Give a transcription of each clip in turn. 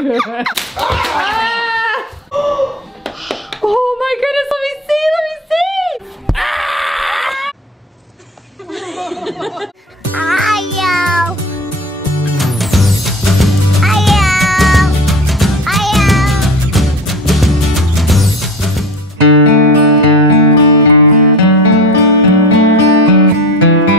Oh my goodness, let me see, let me see. Ah! Ayo.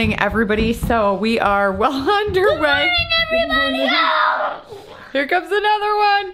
Morning, everybody. So we are well underway. Good morning, everybody. Here comes another one.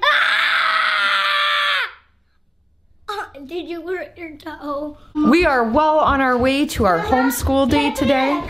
Uh, did you hurt your toe? We are well on our way to our homeschool day today.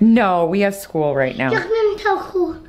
No, we have school right now. Jag vill ta sju.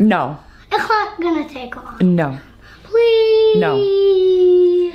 No, Jag är gonna take off. no. Please. No.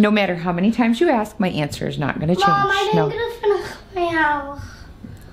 No matter how many times you ask, my answer is not going to change. Mom, I didn't no. finish my house.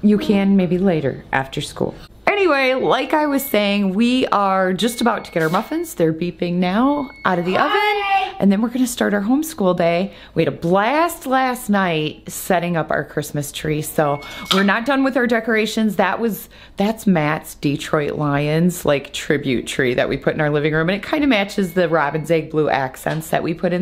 You can maybe later after school. Anyway, like I was saying, we are just about to get our muffins. They're beeping now out of the oven. And then we're going to start our homeschool day. We had a blast last night setting up our Christmas tree. So we're not done with our decorations. That was, that's Matt's Detroit Lions like tribute tree that we put in our living room. And it kind of matches the robin's egg blue accents that we put in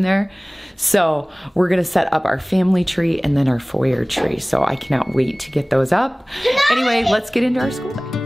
there. So we're going to set up our family tree and then our foyer tree. So I cannot wait to get those up. Anyway, let's get into our school day.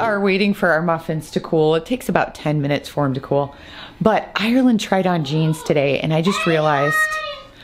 Are waiting for our muffins to cool. It takes about 10 minutes for them to cool. But Ireland tried on jeans today and I just realized,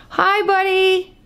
hi buddy.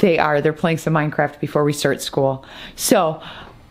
They are, they're playing some Minecraft before we start school. So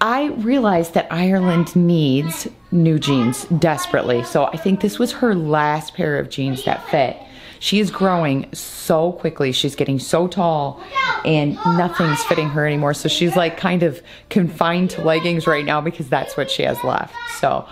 I realized that Ireland needs new jeans desperately. So I think this was her last pair of jeans that fit. She is growing so quickly. She's getting so tall and nothing's fitting her anymore. So she's like kind of confined to leggings right now because that's what she has left. So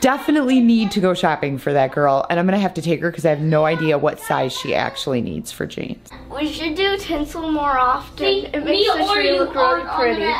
definitely need to go shopping for that girl. And I'm going to have to take her because I have no idea what size she actually needs for jeans. We should do tinsel more often. it makes the tree look really pretty.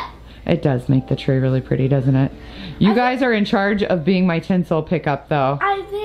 It does make the tree really pretty, doesn't it? You guys are in charge of being my tinsel pickup, though. I think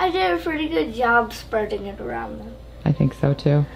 I did a pretty good job spreading it around them. I think so too.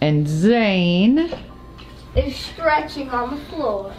And Zane, is stretching on the floor.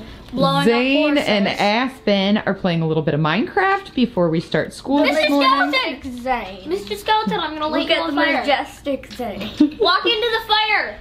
Zane and Aspen are playing a little bit of Minecraft before we start school this Mr. morning. Skeleton! Zane. Mr. Skeleton, I'm gonna Look light you at on the fire. majestic Zane. Walk into the fire!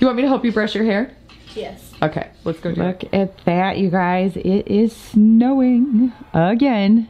You want me to help you brush your hair? yes. Okay, let's go. Look at that, you guys. It is snowing again.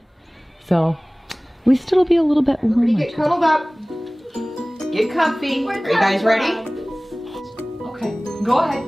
So we still be a little bit warmer. Get cuddled up. Get comfy. Are you guys ready? Okay, go ahead.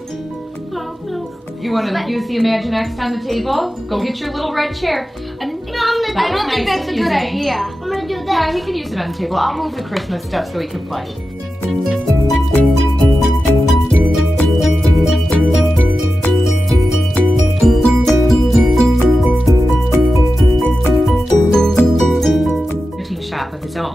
You want to use the Imaginext on the table? Go get your little red chair. No, I'm gonna, I don't think that's a good idea. I'm gonna do that. Yeah, that. he can use it on the table. I'll move the Christmas stuff so he can play.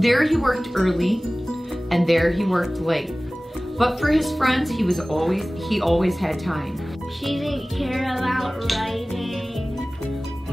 There he worked early and there he worked late. But for his friends, he was always he always had time. She didn't care about writing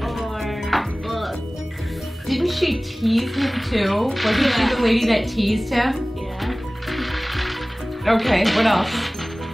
or books. Didn't she tease him too? Wasn't she the lady that teased him? Yeah. Okay, what else?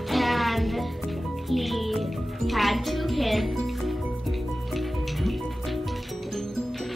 And he had two kids.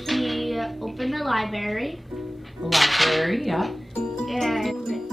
He opened a library Library, yeah. and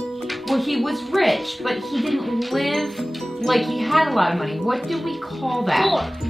Well, he was rich, but he didn't live like he had a lot of money. What do we call that?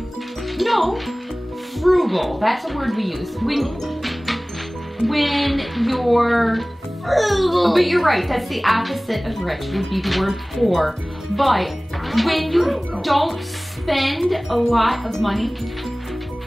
No, frugal. That's a word we use. When when you're frugal. but you're right. That's the opposite of rich. Would be the word poor. But when you don't spend a lot of money,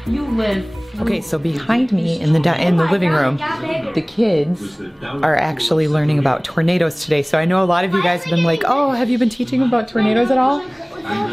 you live. Okay, so behind me in the in the living room, the kids are actually learning about tornadoes today. So I know a lot of you guys have been like, "Oh, have you been teaching about tornadoes at all?"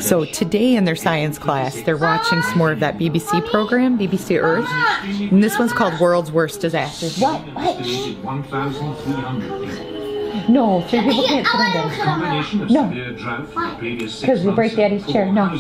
So today in their science class, they're watching some more of that BBC program, BBC Earth, and this one's called World's Worst Disasters. What? What? Estimated 1,300 people. No, three people can't sit on chair. No. severe drought for the previous six 'Cause we break Daddy's chair. No.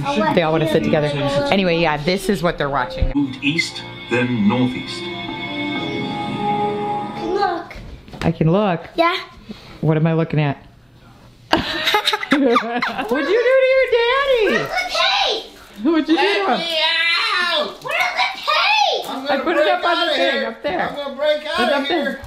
Housing contributed They all want to sit together. Anyway, yeah, this is what they're watching. Moved east, then northeast. Look. I can look. Yeah. What am I looking at? What'd you do to your daddy? Where's The tape. What'd you do to him? out! Where's the tape? I'm gonna put it break up on out the of thing here. up there. I'm gonna break out up of there. here.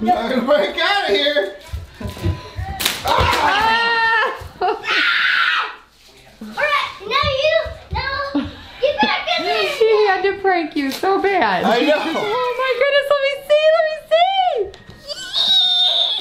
I'm gonna break out of here. Alright, now you. Now. Get back in there. She had to so bad. I know. Oh my goodness, let me see, let me see.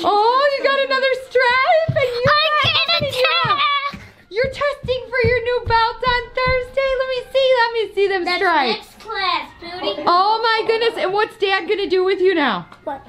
Oh, you got another stripe and you I got- get how many you have? attacked. You're testing for your new belt on Thursday. Let me see, let me see them stripes. Next class, Booty. Oh my goodness, and what's dad gonna do with you now? What?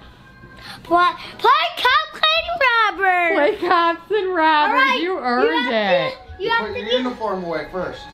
What? Play Cop and Robber. Play cops and robbers. Alright, you earned have it. To, you have Put to your be. uniform away first.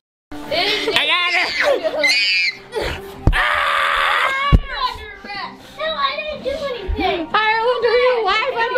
No, I didn't do anything. Ireland, are you alive under there? No, I got the sleeping shot. Ah, ah. I didn't give it to him. I don't care. Give it. They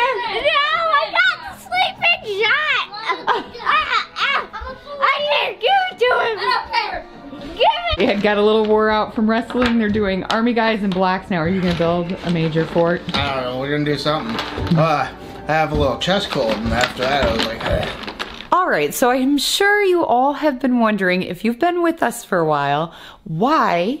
had got a little wore out from wrestling. They're doing army guys and blacks now. Are you gonna build a major fort? I don't know. We're gonna do something. Uh, I have a little chest cold, and after that, I was like, "Ah." All right, so I'm sure you all have been wondering if you've been with us for a while, why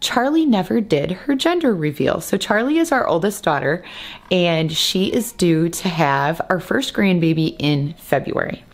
Charlea never did her gender reveal. So, Charlea is our oldest daughter, and she is due to have our first grandbaby in February.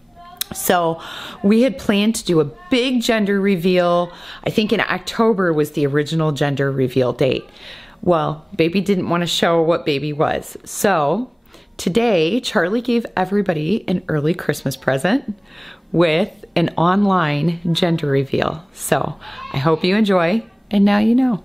So, we had planned to do a big gender reveal. I think in October was the original gender reveal date. Well, baby didn't want to show what baby was. So, today, Charlea gave everybody an early Christmas present with an online gender reveal. So, I hope you enjoy, and now you know.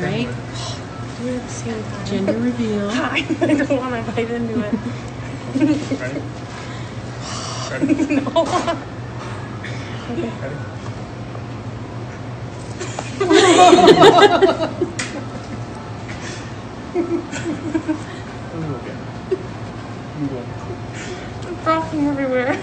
Right? Gender reveal. I don't want to bite into it. Ready? No. Okay. Ready? I'm frosting everywhere.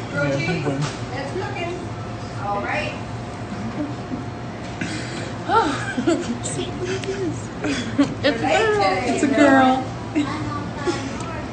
It's a girl. It's a girl.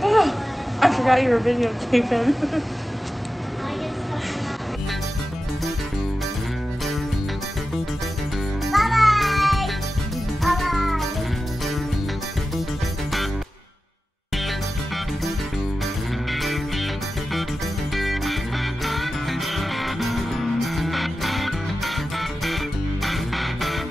Oh, I forgot you were videotaping.